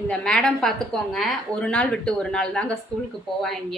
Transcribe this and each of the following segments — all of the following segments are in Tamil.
இந்த மேடம் பார்த்துக்கோங்க ஒரு நாள் விட்டு ஒரு நாள் தாங்க ஸ்கூலுக்கு போவாங்க.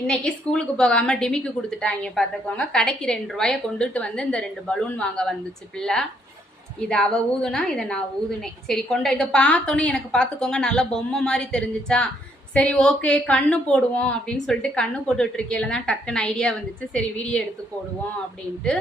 இன்னைக்கு ஸ்கூலுக்கு போகாமல் டிமிக்கு கொடுத்துட்டாங்க பார்த்துக்கோங்க கடைக்கு ரெண்டு ரூபாயை கொண்டுட்டு வந்து இந்த ரெண்டு பலூன் வாங்க வந்துச்சு பிள்ளை. இதை அவள் ஊதுனா இதை நான் ஊதுனேன். சரி கொண்ட இதை பார்த்தோன்னே எனக்கு பார்த்துக்கோங்க நல்லா பொம்மை மாதிரி தெரிஞ்சிச்சா. சரி ஓகே கண்ணு போடுவோம் அப்படின்னு சொல்லிட்டு கண்ணு போட்டுட்டு இருக்கையில தான் டக்குன்னு ஐடியா வந்துச்சு. சரி வீடியோ எடுத்து போடுவோம் அப்படின்ட்டு.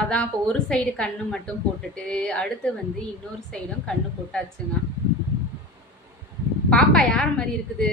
அதான் இப்போ ஒரு சைடு கண்ணு மட்டும் போட்டுட்டு அடுத்து வந்து இன்னொரு சைடும் கண்ணு போட்டாச்சுங்க. பாப்பா யார் மாதிரி இருக்குது?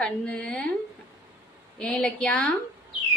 கண்ணு. ஏன் இலக்கியா?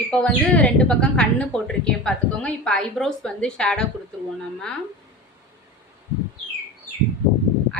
இப்போ வந்து ரெண்டு பக்கம் கண்ணு போட்டிருக்கேன் பார்த்துக்கோங்க. இப்போ ஐப்ரோஸ் வந்து ஷேடோ கொடுத்துருவோம் நம்ம.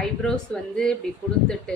ஐப்ரோஸ் வந்து இப்படி கொடுத்துட்டு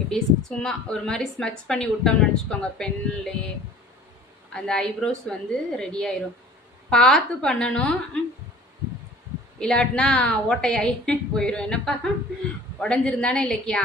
இப்படி சும்மா ஒரு மாதிரி ஸ்மச் பண்ணி விட்டோம்னு நினச்சிக்கோங்க பென்லே. அந்த ஐப்ரோஸ் வந்து ரெடி ஆயிரும். பார்த்து பண்ணணும் இல்லாட்டினா ஓட்டையாகி போயிடும் என்னப்பா? உடஞ்சிருந்தானே இலக்கியா?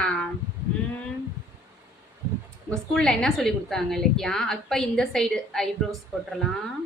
உங்கள் ஸ்கூலில் என்ன சொல்லி கொடுத்தாங்க இலக்கியா? அப்போ இந்த சைடு ஐப்ரோஸ் போட்டுடலாம்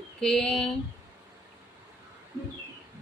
ஓகே.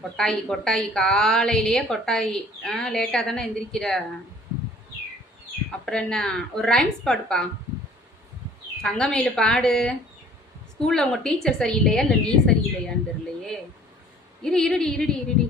கொட்டாயி கொட்டாயி. காலையிலேயே கொட்டாயி. ஆ லேட்டாக தானே எந்திரிக்கிற. அப்புறம் என்ன? ஒரு ரைம்ஸ் பாடுப்பா. சங்கமேலு பாடு. ஸ்கூலில் உங்கள் டீச்சர் சரியில்லையா? இல்லை நீ சரியில்லையான்னு தெரியலையே. இரு இருடி இருடி இருடி.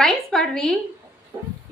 ரைஸ் பாடுறி.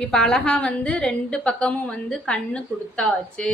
இப்போ அழகா வந்து ரெண்டு பக்கமும் வந்து கண்ணு கொடுத்தாச்சு.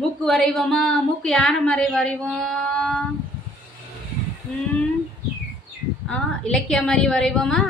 மூக்கு வரைவோமா? மூக்கு யாரை மாதிரி வரைவோம் ஆ இலக்கிய மாதிரி வரைவோமா?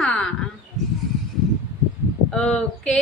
ஓகே.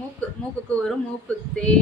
மூக்கு மூக்குக்கு ஒரு மூக்குத்தே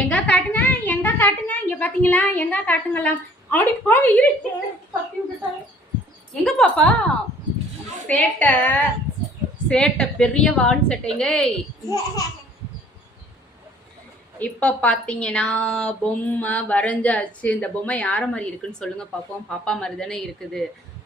எங்க காட்டுங்க? எங்க காட்டுங்க? இங்க பாத்தீங்களா? எங்க காட்டுங்களா அப்படி போக இரு. எங்க பாப்பா? சேட்டை. சேட்டை பெரிய வால் சட்டைங்க. இப்போ பார்த்தீங்கன்னா பொம்மை வரைஞ்சாச்சு. இந்த பொம்மை யார மாதிரி இருக்குன்னு சொல்லுங்க பார்ப்போம் பாப்பா மாதிரி தானே இருக்குது.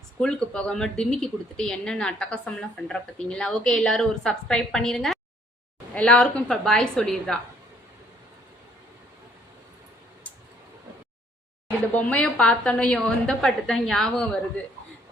ஸ்கூலுக்கு போகாம டிமிக்கி கொடுத்துட்டு என்னென்ன அட்டகாசம்லாம் பண்றா பார்த்தீங்களா ஓகே எல்லாரும் ஒரு சப்ஸ்கிரைப் பண்ணிருங்க. எல்லாருக்கும் இப்போ பாய் சொல்லிடுறா. இந்த பொம்மையை பார்த்தோன்னையும் இந்த பாட்டு தான் ஞாபகம் வருது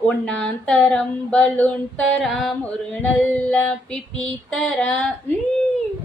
ஒன்னாம் தரம் பலூன் தராம் ஒரு நல்ல பிபி தராம் ம்,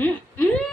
ம், ம்.